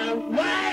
Why?